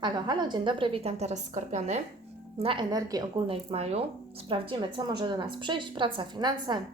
Halo, halo, dzień dobry, witam teraz Skorpiony. Na energii ogólnej w maju sprawdzimy, co może do nas przyjść, praca, finanse,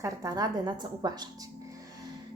karta rady, na co uważać.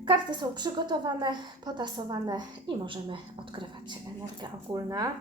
Karty są przygotowane, potasowane i możemy odkrywać. Energia ogólna.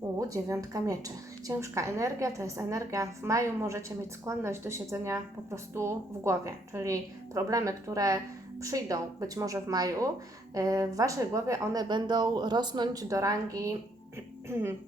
U, dziewiątka mieczy. Ciężka energia to jest energia. W maju możecie mieć skłonność do siedzenia po prostu w głowie, czyli problemy, które przyjdą być może w maju, y, w waszej głowie one będą rosnąć do rangi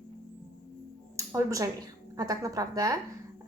olbrzymich. A tak naprawdę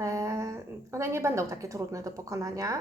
e, one nie będą takie trudne do pokonania.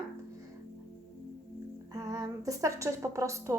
E, Wystarczy po prostu,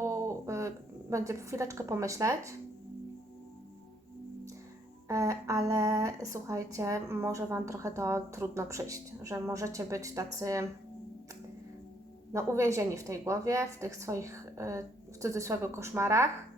y, będzie chwileczkę pomyśleć, ale słuchajcie, może Wam trochę to trudno przyjść, że możecie być tacy no, uwięzieni w tej głowie, w tych swoich y, w cudzysłowie koszmarach.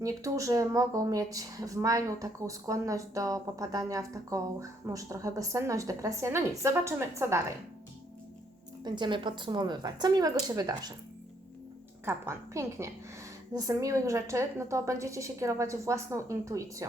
Niektórzy mogą mieć w maju taką skłonność do popadania w taką może trochę bezsenność, depresję. No nic, zobaczymy co dalej. Będziemy podsumowywać. Co miłego się wydarzy? Kapłan, pięknie. Z miłych rzeczy, no to będziecie się kierować własną intuicją,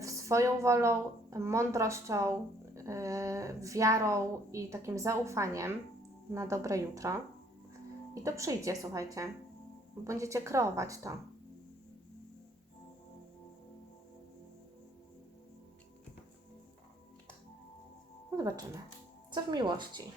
swoją wolą, mądrością, yy, wiarą i takim zaufaniem na dobre jutro. I to przyjdzie, słuchajcie. Będziecie kreować to. No Zobaczymy. Co w miłości?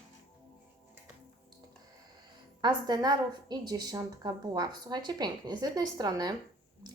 As denarów i dziesiątka buław. Słuchajcie, pięknie. Z jednej strony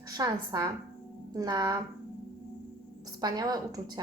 szansa na wspaniałe uczucie,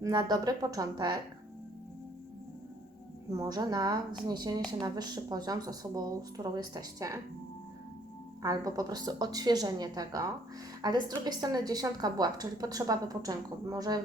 na dobry początek, może na wzniesienie się na wyższy poziom z osobą, z którą jesteście, albo po prostu odświeżenie tego, ale z drugiej strony dziesiątka buław, czyli potrzeba wypoczynku. Może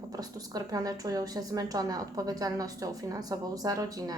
po prostu skorpiony czują się zmęczone odpowiedzialnością finansową za rodzinę,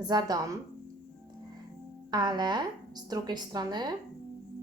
za dom, ale z drugiej strony,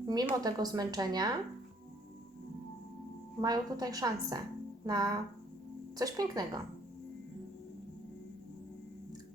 mimo tego zmęczenia, mają tutaj szansę na coś pięknego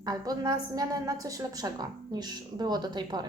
albo na zmianę na coś lepszego niż było do tej pory.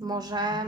Może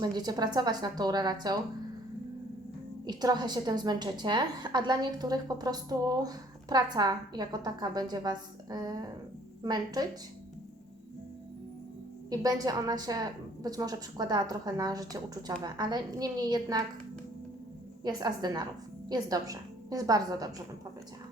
będziecie pracować nad tą relacją i trochę się tym zmęczycie, a dla niektórych po prostu praca jako taka będzie Was yy, męczyć i będzie ona się być może przekładała trochę na życie uczuciowe, ale niemniej jednak jest as denarów. Jest dobrze. Jest bardzo dobrze, bym powiedziała.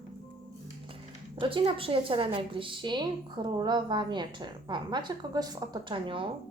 Rodzina, przyjaciele najbliżsi, królowa mieczy. O, macie kogoś w otoczeniu,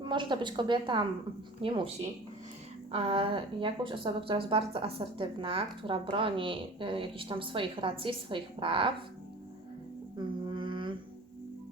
może to być kobieta, nie musi. Jakąś osobę, która jest bardzo asertywna, która broni y, jakichś tam swoich racji, swoich praw. Mm,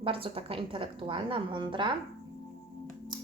bardzo taka intelektualna, mądra,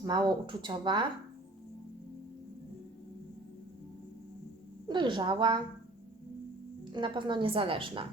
mało uczuciowa, dojrzała, na pewno niezależna.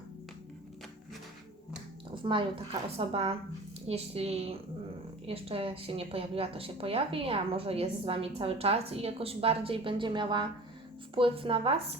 W maju taka osoba, jeśli mm, jeszcze się nie pojawiła, to się pojawi, a może jest z Wami cały czas i jakoś bardziej będzie miała wpływ na Was.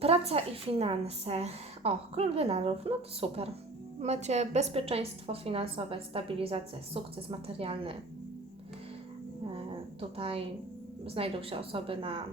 Praca i finanse. O, król wynalów, no to super. Macie bezpieczeństwo finansowe, stabilizację, sukces materialny. E, tutaj znajdą się osoby na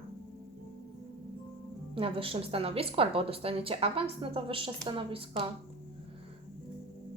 na wyższym stanowisku, albo dostaniecie awans na to wyższe stanowisko.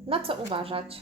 Na co uważać?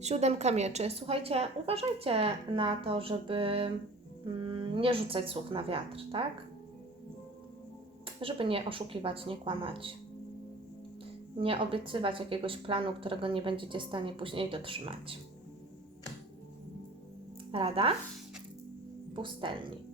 Siódemka mieczy. Słuchajcie, uważajcie na to, żeby mm, nie rzucać słów na wiatr, tak? Żeby nie oszukiwać, nie kłamać. Nie obiecywać jakiegoś planu, którego nie będziecie w stanie później dotrzymać. Rada? Pustelnik.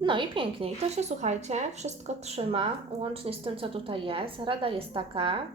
No i pięknie. I to się, słuchajcie, wszystko trzyma, łącznie z tym, co tutaj jest. Rada jest taka,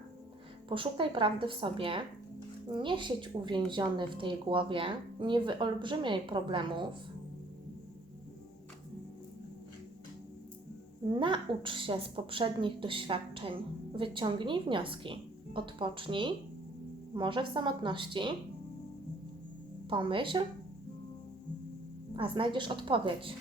poszukaj prawdy w sobie, nie siedź uwięziony w tej głowie, nie wyolbrzymiaj problemów. Naucz się z poprzednich doświadczeń, wyciągnij wnioski, odpocznij, może w samotności, pomyśl, a znajdziesz odpowiedź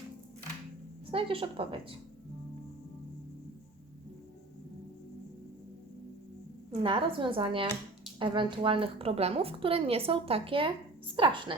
znajdziesz odpowiedź. Na rozwiązanie ewentualnych problemów, które nie są takie straszne.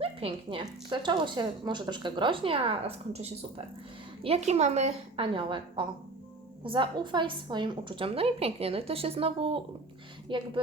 No i pięknie. Zaczęło się może troszkę groźnie, a skończy się super. Jaki mamy aniołek? O, zaufaj swoim uczuciom. No i pięknie. No i to się znowu jakby,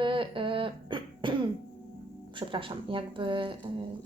yy, przepraszam, jakby, yy,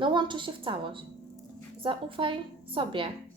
no łączy się w całość. Zaufaj sobie,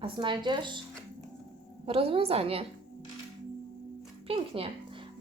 a znajdziesz rozwiązanie. Pięknie.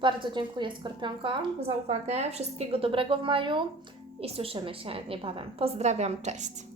Bardzo dziękuję Skorpionkom za uwagę. Wszystkiego dobrego w maju i słyszymy się niebawem. Pozdrawiam, cześć.